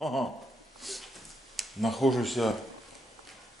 Ага. Нахожуся.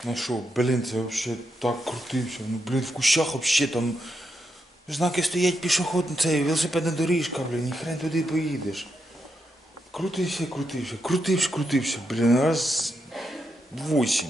Знайшов. Блін, це взагалі так крутився. Ну, блін, в кущах взагалі там. Знаки стоять пішоход, це велосипедна доріжка, блін, ні хрен туди поїдеш. Крутився, крутився, крутився, крутився, блін, раз восім.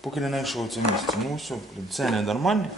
Поки не знайшов це місце. Ну все, блін, це не нормально.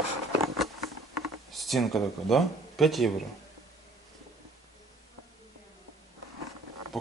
Стінка така, да? 5 євро.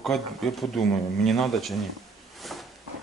Поки я подумаю, мені треба чи ні.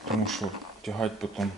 Тому що тягати потім.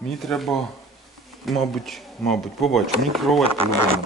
Мені треба, мабуть, мабуть, побачу. Мені кровать по-любому.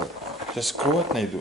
Зараз кровать знайду.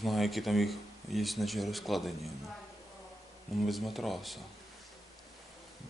Знаю, які там їх є наче розкладені. Ну, без матраса.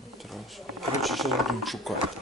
Матрас. Коротше, зараз будемо шукати.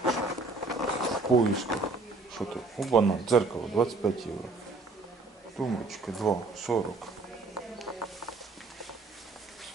В поисках. Що тут? Оба-на, дзеркало, 25 євро. Тумбочка, 2, 40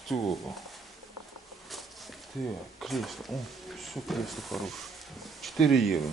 что? Так, кресло. О, все кресло хорошее. 4 евро.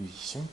Вісім.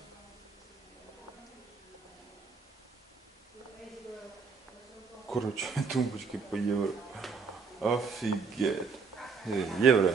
Коротше, тумбочки по евро. Офигеть. Э, евро.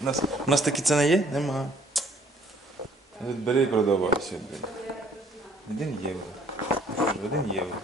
У нас, у нас такі ціни є? Нема. Бери продавайся, блін. 1 євро. Що 1 євро.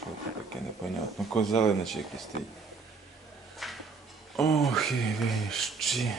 Що таке непонятно. Козелина чи якийсь стоїть. Ох, вещі.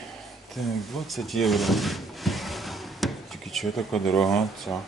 Так, 20 євро. Тільки чого така дорога ця?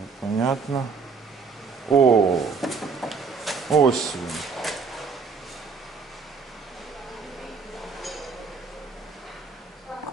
Непонятно. О! Ось він.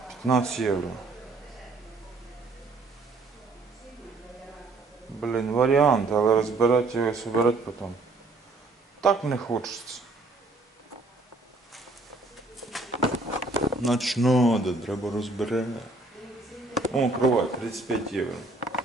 Пятнадцать євро. Блін, варіант, але розбирати його собирати потім. Так не хочеться. Нач надо, треба розбирати. О, кровать, 35 євро.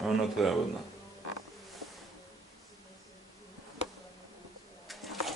А Воно треба одна.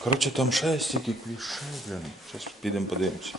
Коротше, там ще стільки клішей, блін. Зараз підемо подивимося.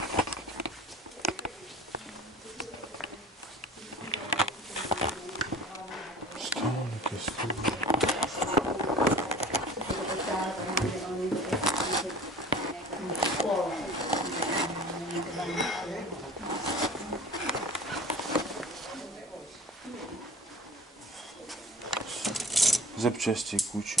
Запчастей куча.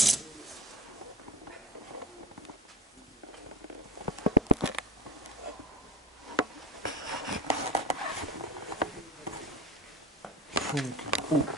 Сумки. Упт,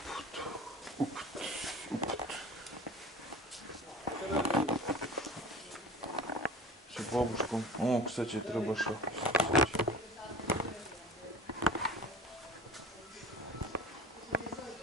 упт, упт. Це бабушкам. О, кстати, треба кстати.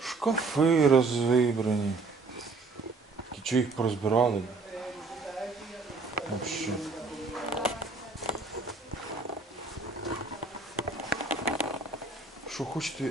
Шкафи розвибрані. Чи їх порозбирали? Вообще. Що хочете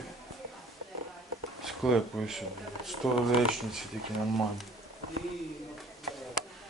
склепую сюди. Столешниці такі нормальні.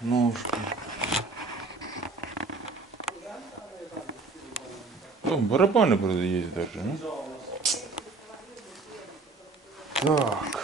Ножки. Ну, барабани продають даже, ну. Так.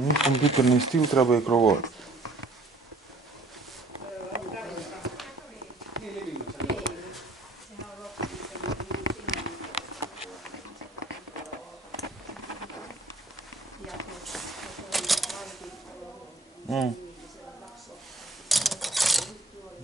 Мені комп'ютерний стіл треба і кровать. О.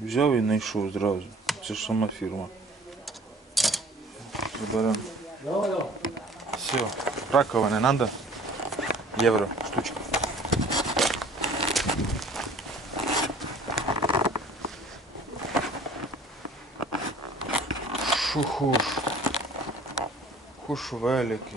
Взяв і знайшов зразу. Це ж сама фірма. Заберемо. Все. Раковини надо? Євро штучка. Шо хош? Хош велики.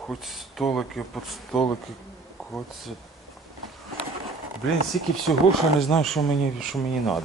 Хоч столики, под столики, коце. Блін, стільки всього, що я не знаю, що мені, що мені треба.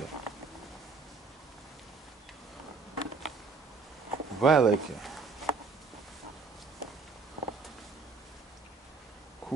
Велике.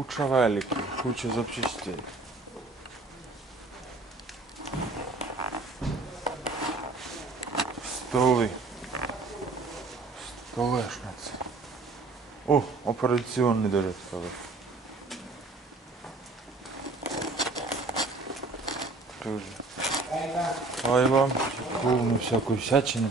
Куча великів, куча запчастей. Столи. Столешниці. О, операційний даже столи. Тоже. Ай вам, повну всяку всячину.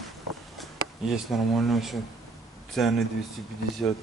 Є нормально все. Ціни 250.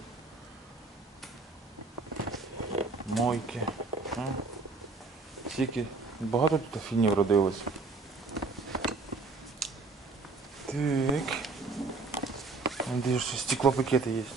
Мойки. А? Скільки? Багато тут афінів родилось. Так. Надеюсь, что стеклопакеты есть.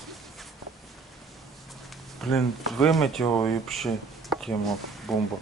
Блин, вымыть его и вообще тема бомба.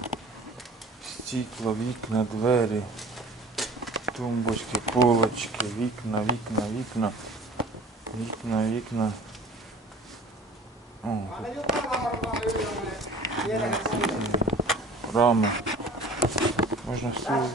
Стекла, вікна, двері, тумбочки, полочки, вікна, вікна, вікна, вікна, вікна. О, тут рами. Можна ставити.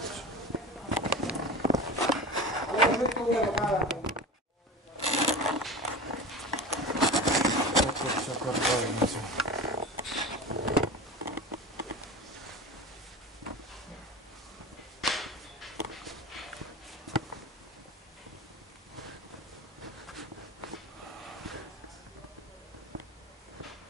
Така всяка разниця.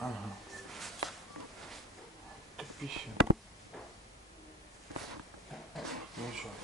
Ага. Тупище. Получается.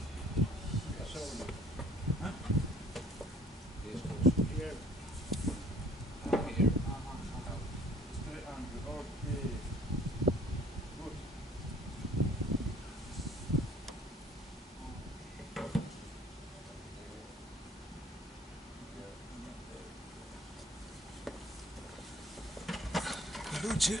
Короче,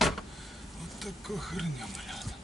вот такая херня, блядь.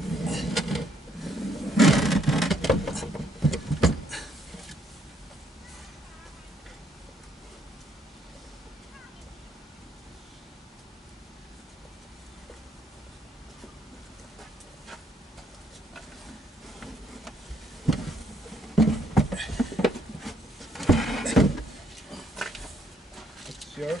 Yours?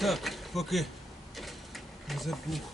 Так, поки не забув.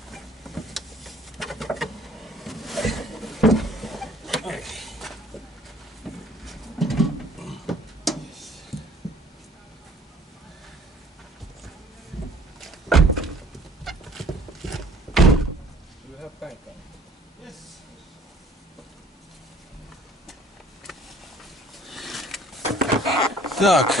Так,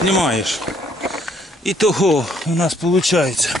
знімаєш. І того у нас виходить.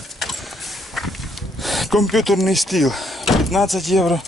Комп'ютерний стіл 15 євро.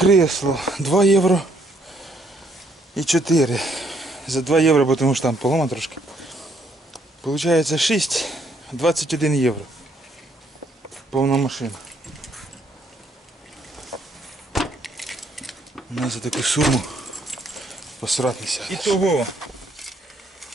Кресло 2 євро. І 4. За 2 євро, бо тому що там полома трошки. Получається 6, 21 євро. Повна машина. У нас за таку суму посратися. І того.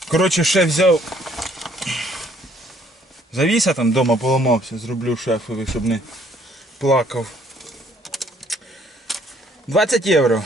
Коротше, шеф взяв. Завіса там вдома поламався, зроблю шефові, щоб не плакав. 20 євро.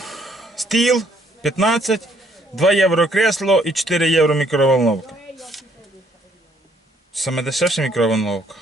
Стіл 15, 2 євро кресло і 4 євро мікроволновка. Саме дешевша мікроволновка,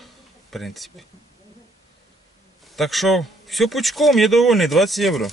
в принципі. Так що, все пучком, я довольний, 20 євро.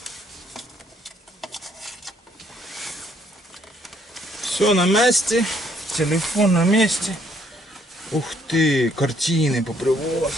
Все на місці, телефон на місці. Ух ти, картини попривозила.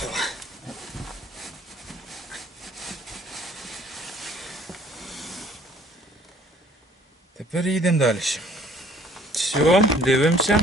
Тепер їдемо далі. Все, дивимося.